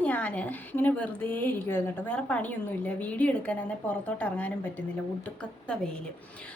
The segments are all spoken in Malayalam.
അപ്പം ഞാൻ ഇങ്ങനെ വെറുതെ ഇരിക്കുമായിരുന്നു കേട്ടോ. വേറെ പണിയൊന്നുമില്ല. വീഡിയോ എടുക്കാനാണെ പുറത്തോട്ട് ഇറങ്ങാനും പറ്റുന്നില്ല. ഒടുക്കത്ത വെയിൽ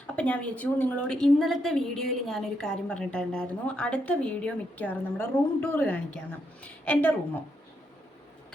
അപ്പം ഞാൻ വിചാരിച്ചു നിങ്ങളോട് ഇന്നലത്തെ വീഡിയോയിൽ ഞാനൊരു കാര്യം പറഞ്ഞിട്ടുണ്ടായിരുന്നു. അടുത്ത വീഡിയോ മിക്കവാറും നമ്മുടെ റൂം ടൂർ കാണിക്കാമെന്ന് എന്റെ റൂമോ?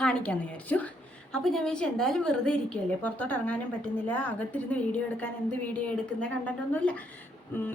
കാണിക്കാമെന്ന് വിചാരിച്ചു. അപ്പോൾ ഞാൻ വിചാരിച്ചു എന്തായാലും വെറുതെ ഇരിക്കുകയല്ലേ പുറത്തോട്ട് ഇറങ്ങാനും പറ്റുന്നില്ല. അകത്തിരുന്ന് വീഡിയോ എടുക്കാൻ എന്ത് വീഡിയോ എടുക്കുന്ന കണ്ടന്റൊന്നുമില്ല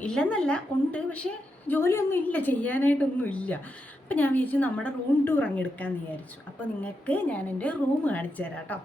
ഇല്ലെന്നല്ല ഉണ്ട്. പക്ഷേ ജോലിയൊന്നും ഇല്ല. ചെയ്യാനായിട്ടൊന്നും ഇല്ല അപ്പം ഞാൻ വിചാരിച്ചു നമ്മുടെ റൂം ടൂർ അങ്ങ് എടുക്കാമെന്ന് വിചാരിച്ചു. അപ്പോൾ നിങ്ങൾക്ക് ഞാൻ എന്റെ റൂം കാണിച്ചു തരാം കേട്ടോ.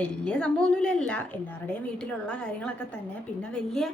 വലിയ സംഭവമൊന്നുമില്ല എല്ലാവരുടെയും വീട്ടിലുള്ള കാര്യങ്ങളൊക്കെ തന്നെ. പിന്നെ വലിയ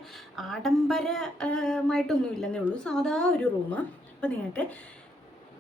ആഡംബരമായിട്ടൊന്നും ഇല്ലെന്നേ ഉള്ളൂ. സാധാ ഒരു റൂം അപ്പോൾ നിങ്ങൾക്ക്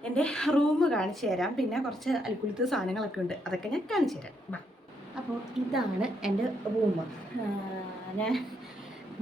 എന്റെ റൂം കാണിച്ചു തരാം. പിന്നെ കുറച്ച് അൽക്കുലത്ത് സാധനങ്ങളൊക്കെ ഉണ്ട്. അതൊക്കെ ഞാൻ കാണിച്ചു തരാം. ബാ. അപ്പോൾ ഇതാണ് എന്റെ റൂം ഞാൻ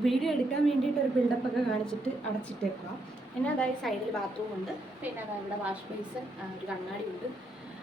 വീഡിയോ എടുക്കാൻ വേണ്ടിയിട്ട് ഒരു ബിൽഡപ്പൊക്കെ കാണിച്ചിട്ട് അടച്ചിട്ടേക്കുക പിന്നെ അതായത് സൈഡിൽ ബാത്റൂം ഉണ്ട്. പിന്നെ അതായത് ഇവിടെ വാഷ് ബേസിൻ ഒരു കണ്ണാടി ഉണ്ട്.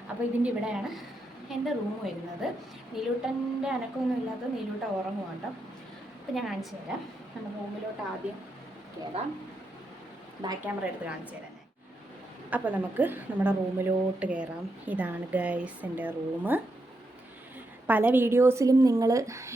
അപ്പോൾ ഇതിന്റെ ഇവിടെയാണ് എന്റെ റൂം വരുന്നത്. നീലൂട്ടന്റെ അനക്കമൊന്നും ഇല്ലാത്ത നീലൂട്ട ഉറങ്ങുവാണ്ടോ അപ്പോൾ ഞാൻ കാണിച്ചു തരാം. നമ്മുടെ റൂമിലോട്ട് ആദ്യം കയറാം ബാക്ക് ക്യാമറ എടുത്ത് കാണിച്ചു തരാം. അപ്പോൾ നമുക്ക് നമ്മുടെ റൂമിലോട്ട് കയറാം ഇതാണ് ഗൈസ് എന്റെ റൂം പല വീഡിയോസിലും നിങ്ങൾ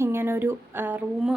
ഇങ്ങനൊരു റൂം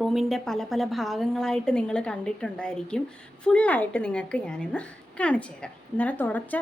റൂമിന്റെ പല പല ഭാഗങ്ങളായിട്ട് നിങ്ങൾ കണ്ടിട്ടുണ്ടായിരിക്കും. ഫുള്ളായിട്ട് നിങ്ങൾക്ക് ഞാനിന്ന് കാണിച്ചു തരാം. ഇന്നലെ തുടച്ച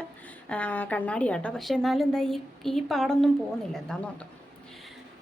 കണ്ണാടി കേട്ടോ പക്ഷേ എന്നാലും എന്താ ഈ ഈ പാടൊന്നും പോകുന്നില്ല. എന്താന്ന് നോക്കാം.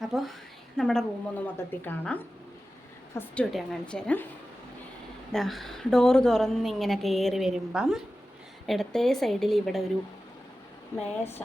അപ്പോൾ നമ്മുടെ റൂമൊന്ന് മൊത്തത്തിൽ കാണാം. ഫസ്റ്റ് തൊട്ട് ഞാൻ കാണിച്ചു തരാം. ഇതാ ഡോറ് തുറന്ന് ഇങ്ങനെ കയറി വരുമ്പം ഇടത്തെ സൈഡിൽ ഇവിടെ ഒരു മേശ.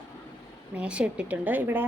മേശ ഇട്ടിട്ടുണ്ട്. ഇവിടെ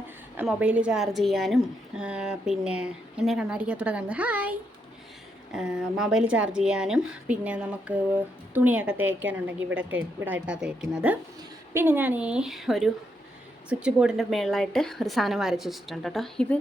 മൊബൈൽ ചാർജ് ചെയ്യാനും പിന്നെ എന്നെ കണ്ണാടിക്കത്തൂടെ കണ്ട് ഹായ്. മൊബൈൽ ചാർജ് ചെയ്യാനും പിന്നെ നമുക്ക് തുണിയൊക്കെ തേക്കാനുണ്ടെങ്കിൽ ഇവിടെ ഇവിടെ ആയിട്ടാണ് തേക്കുന്നത്. പിന്നെ ഞാൻ ഈ ഒരു സ്വിച്ച് ബോർഡിന്റെ മേളിലായിട്ട് ഒരു സാധനം വരച്ച് വെച്ചിട്ടുണ്ട് കേട്ടോ. ഇത്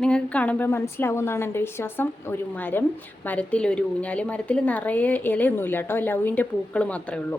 നിങ്ങൾക്ക് കാണുമ്പോൾ മനസ്സിലാവും എന്നാണ് എന്റെ വിശ്വാസം. ഒരു മരം മരത്തിലൊരു ഊഞ്ഞാൽ മരത്തിൽ നിറയെ ഇലയൊന്നുമില്ല കേട്ടോ. ലവിന്റെ പൂക്കൾ മാത്രമേ ഉള്ളൂ.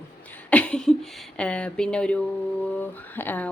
പിന്നെ ഒരു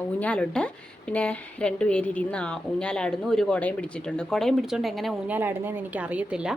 ഊഞ്ഞാലുണ്ട്. പിന്നെ രണ്ട് പേരിരുന്ന് ഊഞ്ഞാലാടുന്നു. ഒരു കുടയും പിടിച്ചിട്ടുണ്ട്. കുടയും പിടിച്ചുകൊണ്ട് എങ്ങനെ ഊഞ്ഞാലാടുന്നതെന്ന് എനിക്കറിയത്തില്ല.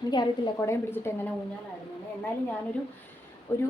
എനിക്കറിയത്തില്ല കുടയും പിടിച്ചിട്ട് എങ്ങനെ ഊഞ്ഞാലാടുന്നു എന്നാലും ഞാനൊരു ഒരു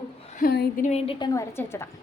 ഇതിന് വേണ്ടിയിട്ട് അങ്ങ് വരച്ച് വെച്ചതാണ്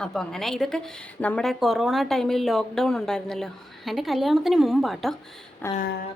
അപ്പോൾ അങ്ങനെ ഇതൊക്കെ നമ്മുടെ കൊറോണ ടൈമിൽ ലോക്ക്ഡൗൺ ഉണ്ടായിരുന്നല്ലോ. എന്റെ കല്യാണത്തിന് മുമ്പാട്ടോ.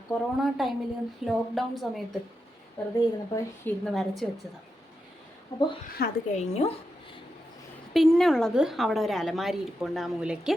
കൊറോണ ടൈമിൽ ലോക്ക്ഡൗൺ സമയത്ത് വെറുതെ ഇരുന്നപ്പോൾ ഇരുന്ന് വരച്ച് വെച്ചതാണ് അപ്പോൾ അത് കഴിഞ്ഞു. പിന്നെ ഉള്ളത് അവിടെ ഒരു അലമാരി ഇരിപ്പുണ്ട് ആ മൂലയ്ക്ക്.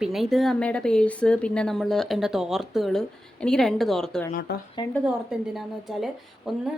പിന്നെ ഇത് അമ്മയുടെ പേഴ്സ് പിന്നെ നമ്മൾ എന്റെ തോർത്തുകൾ. എനിക്ക് രണ്ട് തോർത്ത് വേണം കേട്ടോ. രണ്ട് തോർത്ത് എന്തിനാന്ന് വെച്ചാൽ ഒന്ന്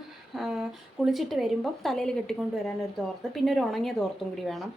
കുളിച്ചിട്ട് വരുമ്പം തലയിൽ കെട്ടിക്കൊണ്ട് വരാനൊരു തോർത്ത് പിന്നെ ഒരു ഉണങ്ങിയ തോർത്തും കൂടി വേണം.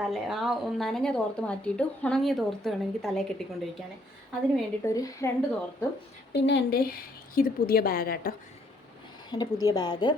തല ആ നനഞ്ഞ തോർത്ത് മാറ്റിയിട്ട് ഉണങ്ങിയ തോർത്ത് വേണം എനിക്ക് തലയിൽ കെട്ടിക്കൊണ്ടിരിക്കാൻ. അതിന് വേണ്ടിയിട്ടൊരു രണ്ട് തോർത്തും. പിന്നെ എന്റെ ഇത് പുതിയ ബാഗാട്ടോ. എന്റെ പുതിയ ബാഗ്.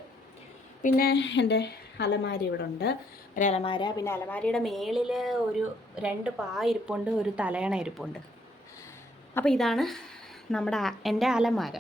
പിന്നെ എന്റെ അലമാരി ഇവിടെ ഉണ്ട് ഒരു അലമാര. പിന്നെ അലമാരയുടെ മേളിൽ ഒരു രണ്ട് പാ ഇരിപ്പുണ്ട് ഒരു തലയണ ഇരിപ്പുണ്ട്. അപ്പോൾ ഇതാണ് നമ്മുടെ എന്റെ അലമാര.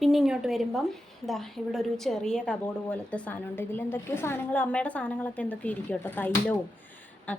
പിന്നെ ഇങ്ങോട്ട് വരുമ്പം ഇതാ ഇവിടെ ഒരു ചെറിയ കബോർഡ് പോലത്തെ സാധനമുണ്ട്. ഇതിലെന്തൊക്കെയോ സാധനങ്ങൾ അമ്മയുടെ സാധനങ്ങളൊക്കെ എന്തൊക്കെ ഇരിക്കും കേട്ടോ. തൈലവും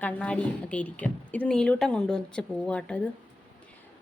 കണ്ണാടിയും ഒക്കെ ഇരിക്കും. ഇത് നീലൂട്ടം കൊണ്ടുവച്ച് കേട്ടോ ഇത്.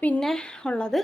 പിന്നെ ഉള്ളത്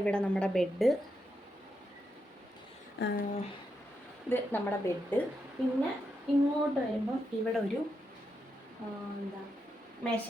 ഇവിടെ നമ്മുടെ ബെഡ് ഇത് നമ്മുടെ ബെഡ് പിന്നെ ഇങ്ങോട്ട് വരുമ്പം ഇവിടെ ഒരു എന്താ മേശ.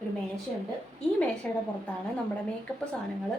ഒരു മേശയുണ്ട്. ഈ മേശയുടെ പുറത്താണ് നമ്മുടെ മേക്കപ്പ് സാധനങ്ങൾ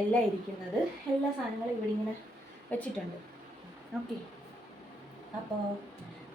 എല്ലാം ഇരിക്കുന്നത്. എല്ലാ സാധനങ്ങളും ഇവിടെ ഇങ്ങനെ വെച്ചിട്ടുണ്ട്. ഓക്കെ അപ്പോൾ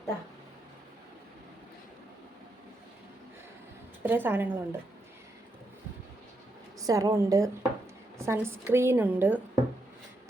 ഇതാ ഇത്രയും സാധനങ്ങളുണ്ട്. സെറുണ്ട് സൺസ്ക്രീനുണ്ട്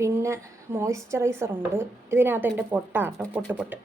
പിന്നെ മോയ്സ്ചറൈസർ ഉണ്ട് ഇതിനകത്ത് എന്റെ പൊട്ടാട്ടോ പൊട്ട് പൊട്ട്.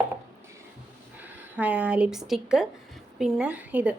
ലിപ്സ്റ്റിക്ക് പിന്നെ ഇത്.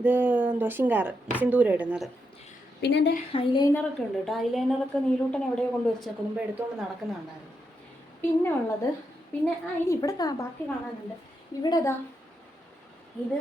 ഇത് എന്തോ ശിങ്കാറ് സിന്ദൂരം ഇടുന്നത്. പിന്നെ എന്റെ ഐലൈനറൊക്കെ ഉണ്ട് കേട്ടോ. ഐലൈനറൊക്കെ നീലൂട്ടൻ എവിടെയോ കൊണ്ട് വെച്ചാൽ കുടുംബം എടുത്തുകൊണ്ട് നടക്കുന്നുണ്ടായിരുന്നു പിന്നെ ഉള്ളത് പിന്നെ ആ ഇനി ഇവിടെ ബാക്കി കാണാനുണ്ട്. ഇവിടെ ഇതാ ഇത്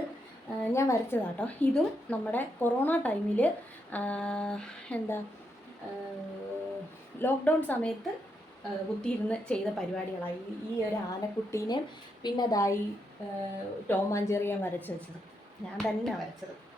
ഞാൻ ഞാൻ വരച്ചതാട്ടോ. ഇതും നമ്മുടെ കൊറോണ ടൈമിൽ എന്താ ലോക്ക്ഡൗൺ സമയത്ത് കുത്തിയിരുന്ന് ചെയ്ത പരിപാടികളായി. ഈ- ഒരു ആനക്കുട്ടീനെയും പിന്നെ അതായി ടോം ആൻഡ് ഞാൻ വരച്ച് വെച്ചത്. ഞാൻ തന്നെ വരച്ചത്.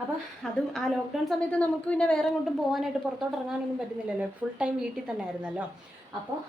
അപ്പം അതും ആ ലോക്ക്ഡൗൺ സമയത്ത് നമുക്ക് പിന്നെ വേറെ എങ്ങോട്ടും പോകാനായിട്ട് പുറത്തോട്ട് ഇറങ്ങാനൊന്നും പറ്റുന്നില്ലല്ലോ. ഫുൾ ടൈം വീട്ടിൽ തന്നെ ആയിരുന്നല്ലോ. അപ്പോൾ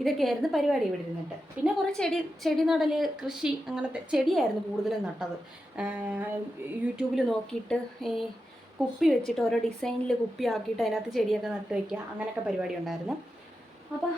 ഇതൊക്കെയായിരുന്നു പരിപാടി ഇവിടെ ഇരുന്നിട്ട്. പിന്നെ കുറേ ചെടി ചെടി നടൽ കൃഷി അങ്ങനത്തെ ചെടിയായിരുന്നു കൂടുതലും നട്ടത്. യൂട്യൂബിൽ നോക്കിയിട്ട് ഈ കുപ്പി വെച്ചിട്ട് ഓരോ ഡിസൈനിൽ കുപ്പി ആക്കിയിട്ട് അതിനകത്ത് ചെടിയൊക്കെ നട്ട് വയ്ക്കുക അങ്ങനെയൊക്കെ പരിപാടി ഉണ്ടായിരുന്നു. അപ്പോൾ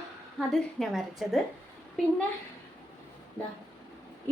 അത് ഞാൻ വരച്ചത്. പിന്നെ ദാ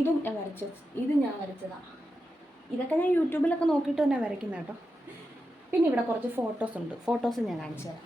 ഇതും ഞാൻ വരച്ച ഇത് ഞാൻ വരച്ചതാണ് ഇതൊക്കെ ഞാൻ യൂട്യൂബിലൊക്കെ നോക്കിയിട്ട് തന്നെ വരയ്ക്കുന്ന കേട്ടോ. പിന്നെ ഇവിടെ കുറച്ച് ഫോട്ടോസ് ഉണ്ട്. ഫോട്ടോസ് ഞാൻ കാണിച്ചു തരാം.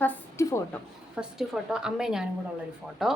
ഫസ്റ്റ് ഫോട്ടോ ഫസ്റ്റ് ഫോട്ടോ അമ്മയും ഞാനും കൂടെ ഉള്ളൊരു ഫോട്ടോ.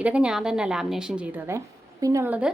ഇതൊക്കെ ഞാൻ തന്നെ ലാമിനേഷൻ ചെയ്തതേ. പിന്നുള്ളത്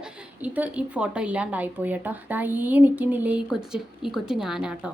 ഇത് ഈ ഫോട്ടോ ഇല്ലാണ്ടായിപ്പോയി കേട്ടോ. ദാ ഈ നിൽക്കുന്നില്ലേ ഈ കൊച്ച് ഈ കൊച്ച് ഞാനാട്ടോ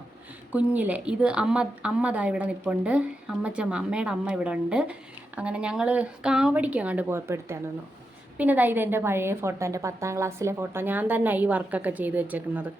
കുഞ്ഞിലെ ഇത് അമ്മ അമ്മ ഇവിടെ നിൽപ്പുണ്ട് അമ്മച്ചമ്മ അമ്മയുടെ അമ്മ ഇവിടെ ഉണ്ട്. അങ്ങനെ ഞങ്ങൾ കാവടിക്ക് അങ്ങോട്ട് പോയപ്പോൾ എടുത്താന്ന് തോന്നുന്നു പിന്നെ ദാ ഇത് എന്റെ പഴയ ഫോട്ടോ എന്റെ പത്താം ക്ലാസ്സിലെ ഫോട്ടോ. ഞാൻ തന്നെ ഈ വർക്കൊക്കെ ചെയ്ത് വെച്ചേക്കുന്നത്.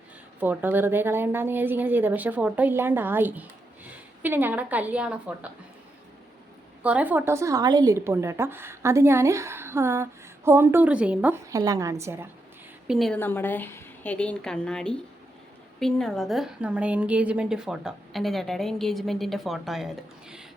ഫോട്ടോ വെറുതെ കളയണ്ടെന്ന് വിചാരിച്ച് ഇങ്ങനെ ചെയ്തത് പക്ഷേ ഫോട്ടോ ഇല്ലാണ്ടായി. പിന്നെ ഞങ്ങളുടെ കല്യാണ ഫോട്ടോ. കുറേ ഫോട്ടോസ് ഹാളിൽ ഇരിപ്പുണ്ട് കേട്ടോ. അത് ഞാൻ ഹോം ടൂർ ചെയ്യുമ്പം എല്ലാം കാണിച്ചു തരാം. പിന്നെ ഇത് നമ്മുടെ എഡീൻ കണ്ണാടി. പിന്നുള്ളത് നമ്മുടെ എൻഗേജ്മെന്റ് ഫോട്ടോ. എന്റെ ചേട്ടയുടെ എൻഗേജ്മെന്റിന്റെ ഫോട്ടോ ആയത്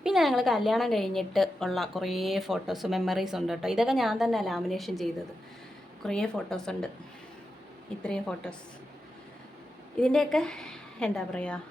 പിന്നെ ഞങ്ങൾ കല്യാണം കഴിഞ്ഞിട്ട് ഉള്ള കുറേ ഫോട്ടോസ് മെമ്മറീസ് ഉണ്ട് കേട്ടോ. ഇതൊക്കെ ഞാൻ തന്നെ ലാമിനേഷൻ ചെയ്തത്. കുറേ ഫോട്ടോസ് ഉണ്ട്. ഇത്രയും ഫോട്ടോസ് ഇതിന്റെയൊക്കെ എന്താ പറയുക?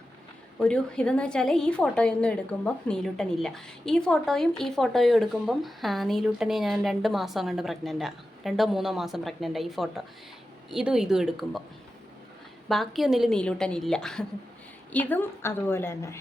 ഒരു ഇതെന്ന് വെച്ചാൽ ഈ ഫോട്ടോയൊന്നും എടുക്കുമ്പം നീലൂട്ടനില്ല. ഈ ഫോട്ടോയും ഈ ഫോട്ടോയും എടുക്കുമ്പം നീലൂട്ടനെ ഞാൻ രണ്ട് മാസം കണ്ട് പ്രഗ്നന്റാണ് രണ്ടോ മൂന്നോ മാസം പ്രഗ്നന്റാണ് ഈ ഫോട്ടോ. ഇതും ഇതും എടുക്കുമ്പോൾ ബാക്കിയൊന്നിൽ നീലൂട്ടനില്ല. ഇതും അതുപോലെ തന്നെ.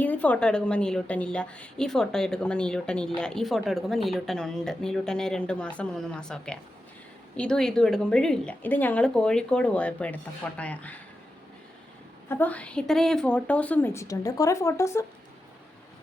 ഈ ഫോട്ടോ എടുക്കുമ്പോൾ നീലൂട്ടനില്ല ഈ ഫോട്ടോ എടുക്കുമ്പോൾ നീലൂട്ടനില്ല ഈ ഫോട്ടോ എടുക്കുമ്പോൾ നീലൂട്ടനുണ്ട്. നീലൂട്ടനെ രണ്ട് മാസം മൂന്ന് മാസമൊക്കെയാണ് ഇതും ഇതും എടുക്കുമ്പോഴും ഇല്ല. ഇത് ഞങ്ങൾ കോഴിക്കോട് പോയപ്പോൾ എടുത്ത ഫോട്ടോയാണ് അപ്പോൾ ഇത്രയും ഫോട്ടോസും വെച്ചിട്ടുണ്ട്. കുറേ ഫോട്ടോസ്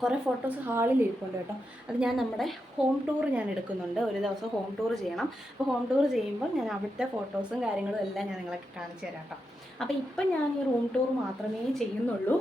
കുറേ ഫോട്ടോസ് ഹാളിൽ ഇരിപ്പുണ്ട് കേട്ടോ. അത് ഞാൻ നമ്മുടെ ഹോം ടൂർ ഞാൻ എടുക്കുന്നുണ്ട്. ഒരു ദിവസം ഹോം ടൂർ ചെയ്യണം. അപ്പോൾ ഹോം ടൂർ ചെയ്യുമ്പോൾ ഞാൻ അവിടുത്തെ ഫോട്ടോസും കാര്യങ്ങളും എല്ലാം ഞാൻ നിങ്ങളൊക്കെ കാണിച്ചു തരാം കേട്ടോ. അപ്പോൾ ഇപ്പം ഞാൻ ഈ റൂം ടൂർ മാത്രമേ ചെയ്യുന്നുള്ളൂ.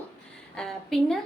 പിന്നെ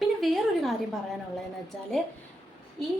പിന്നെ വേറൊരു കാര്യം പറയാനുള്ളതെന്ന് വെച്ചാൽ ഈ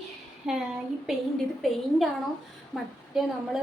ഈ പെയിന്റ് ഇത് പെയിന്റ് ആണോ മറ്റേ നമ്മൾ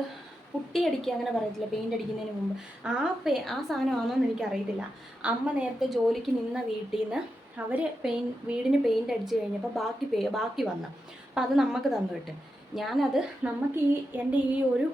പുട്ടി അടിക്കുക അങ്ങനെ പറയത്തില്ല പെയിന്റ് അടിക്കുന്നതിന് മുമ്പ്. ആ പേ ആ സാധനമാണോ എന്ന് എനിക്കറിയത്തില്ല. അമ്മ നേരത്തെ ജോലിക്ക് നിന്ന വീട്ടിൽ നിന്ന് അവർ പെയിൻ വീടിന് പെയിന്റ് അടിച്ച് കഴിഞ്ഞപ്പോൾ ബാക്കി പേ ബാക്കി വന്നു. അപ്പം അത് നമുക്ക് തന്നു വിട്ട്. ഞാനത് നമുക്ക് ഈ എന്റെ ഈ ഒരു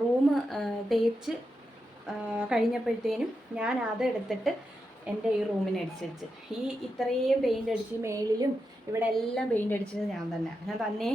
റൂം തേച്ച് കഴിഞ്ഞപ്പോഴത്തേനും ഞാൻ അതെടുത്തിട്ട് എന്റെ ഈ റൂമിന് അടിച്ച് വെച്ച്. ഈ ഇത്രയും പെയിന്റ് അടിച്ച് മേളിലും ഇവിടെ എല്ലാം പെയിന്റ് അടിച്ചത് ഞാൻ തന്നെ. ഞാൻ തന്നെ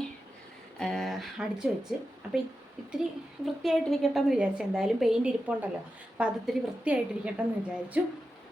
അടിച്ചു വെച്ച്. അപ്പോൾ ഇത്തിരി വൃത്തിയായിട്ടിരിക്കട്ടെ എന്ന് വിചാരിച്ചു. എന്തായാലും പെയിന്റ് ഇരിപ്പുണ്ടല്ലോ. അപ്പോൾ അത് ഇത്തിരി വൃത്തിയായിട്ടിരിക്കട്ടെ എന്ന് വിചാരിച്ചു.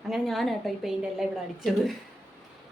അങ്ങനെ ഞാൻ കേട്ടോ ഈ പെയിന്റ് എല്ലാം ഇവിടെ അടിച്ചത്.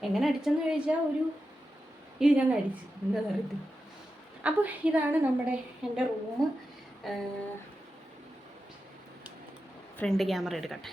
എങ്ങനെ അടിച്ചെന്ന് ചോദിച്ചാൽ ഒരു ഇതിനങ്ങ് അടിച്ചു. എന്താ പറയുക അപ്പോൾ ഇതാണ് നമ്മുടെ എന്റെ റൂം ഫ്രണ്ട് ക്യാമറ എടുക്കട്ടെ.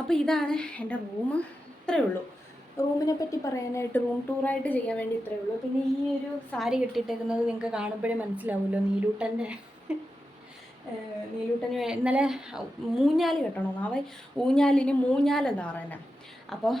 അപ്പോൾ ഇതാണ് എന്റെ റൂം ഇത്രയേ ഉള്ളൂ. റൂമിനെ പറ്റി പറയാനായിട്ട് റൂം ടൂറായിട്ട് ചെയ്യാൻ വേണ്ടി ഇത്രയേ ഉള്ളൂ. പിന്നെ ഈ ഒരു സാരി കെട്ടിയിട്ടേക്കുന്നത് നിങ്ങൾക്ക് കാണുമ്പോഴേ മനസ്സിലാവുമല്ലോ നീലൂട്ടന്റെ. നീലൂട്ടന് ഇന്നലെ മൂഞ്ഞാൽ കെട്ടണമെന്ന് അവൻ ഊഞ്ഞാലിന് മൂഞ്ഞാലെന്ന് പറയുന്നത് അപ്പോൾ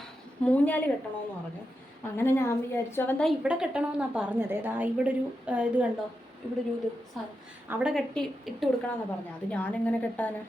മൂഞ്ഞാൽ കെട്ടണമെന്ന് പറഞ്ഞു. അങ്ങനെ ഞാൻ വിചാരിച്ചു അവൻ ദാ ഇവിടെ കെട്ടണമെന്നാണ് പറഞ്ഞത്. ഏതാ ഇവിടെ ഒരു ഇത് കണ്ടോ? ഇവിടെ ഒരു ഇത് സാധനം. അവിടെ കെട്ടി ഇട്ട് കൊടുക്കണമെന്നാണ് പറഞ്ഞത്. അത് ഞാനെങ്ങനെ കെട്ടാന്?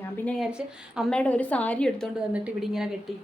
ഞാൻ പിന്നെ വിചാരിച്ച് അമ്മയുടെ ഒരു സാരി എടുത്തുകൊണ്ട് വന്നിട്ട് ഇവിടെ ഇങ്ങനെ കെട്ടി.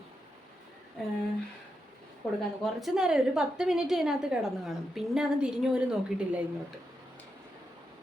കൊടുക്കാന്ന്. കുറച്ച് നേരം ഒരു പത്ത് മിനിറ്റ് ഇതിനകത്ത് കിടന്നു കാണും. പിന്നെ അവൻ തിരിഞ്ഞു പോലും നോക്കിയിട്ടില്ല ഇങ്ങോട്ട്.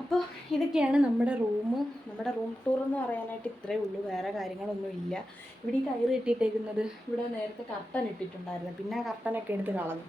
അപ്പോൾ ഇതൊക്കെയാണ് നമ്മുടെ റൂം. നമ്മുടെ റൂം ടൂർ എന്ന് പറയാനായിട്ട് ഇത്രയേ ഉള്ളൂ. വേറെ കാര്യങ്ങളൊന്നും ഇല്ല. ഇവിടെ ഈ കയറ് കെട്ടിയിട്ടേക്കുന്നത് ഇവിടെ നേരത്തെ കർട്ടൻ ഇട്ടിട്ടുണ്ടായിരുന്നു. പിന്നെ ആ കർട്ടനൊക്കെ എടുത്ത് കളഞ്ഞു.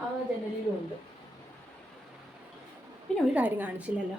ആ ജനലിലും ഉണ്ട്. പിന്നെ ഒരു കാര്യം കാണിച്ചില്ലല്ലോ.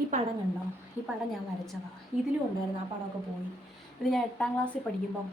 ഈ പടം കണ്ടോ? ഈ പടം ഞാൻ വരച്ചതാണ് ഇതിലും ഉണ്ടായിരുന്നു ആ പടമൊക്കെ പോയി. ഇത് ഞാൻ എട്ടാം ക്ലാസ്സിൽ പഠിക്കുമ്പം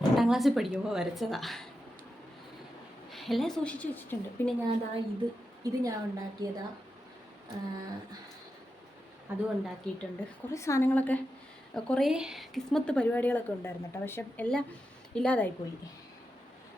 എട്ടാം ക്ലാസ്സിൽ പഠിക്കുമ്പോൾ വരച്ചതാ. എല്ലാം സൂക്ഷിച്ച് വെച്ചിട്ടുണ്ട്. പിന്നെ ഞാൻ ദാ ഇത് ഇത് ഞാൻ ഉണ്ടാക്കിയതാ. അതും ഉണ്ടാക്കിയിട്ടുണ്ട്. കുറേ സാധനങ്ങളൊക്കെ കുറേ കിസ്മത്ത് പരിപാടികളൊക്കെ ഉണ്ടായിരുന്നു കേട്ടോ. പക്ഷെ എല്ലാം ഇല്ലാതായിപ്പോയി.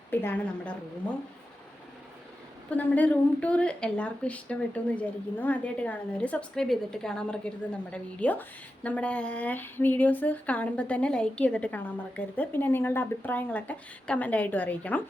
അപ്പം ഇതാണ് നമ്മുടെ റൂം അപ്പോൾ നമ്മുടെ റൂം ടൂർ എല്ലാവർക്കും ഇഷ്ടപ്പെട്ടു എന്ന് വിചാരിക്കുന്നു. ആദ്യമായിട്ട് കാണുന്നവർ സബ്സ്ക്രൈബ് ചെയ്തിട്ട് കാണാൻ മറക്കരുത് നമ്മുടെ വീഡിയോ. നമ്മുടെ വീഡിയോസ് കാണുമ്പോൾ തന്നെ ലൈക്ക് ചെയ്തിട്ട് കാണാൻ മറക്കരുത്. പിന്നെ നിങ്ങളുടെ അഭിപ്രായങ്ങളൊക്കെ കമന്റായിട്ടും അറിയിക്കണം.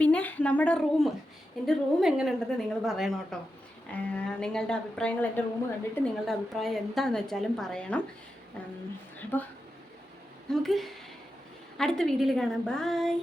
പിന്നെ നമ്മുടെ റൂം എന്റെ റൂം എങ്ങനെയുണ്ടെന്ന് നിങ്ങൾ പറയണം കേട്ടോ. നിങ്ങളുടെ അഭിപ്രായങ്ങൾ എന്റെ റൂം കണ്ടിട്ട് നിങ്ങളുടെ അഭിപ്രായം എന്താണെന്ന് വെച്ചാലും പറയണം. അപ്പോൾ നമുക്ക് അടുത്ത വീഡിയോയിൽ കാണാം. ബായ്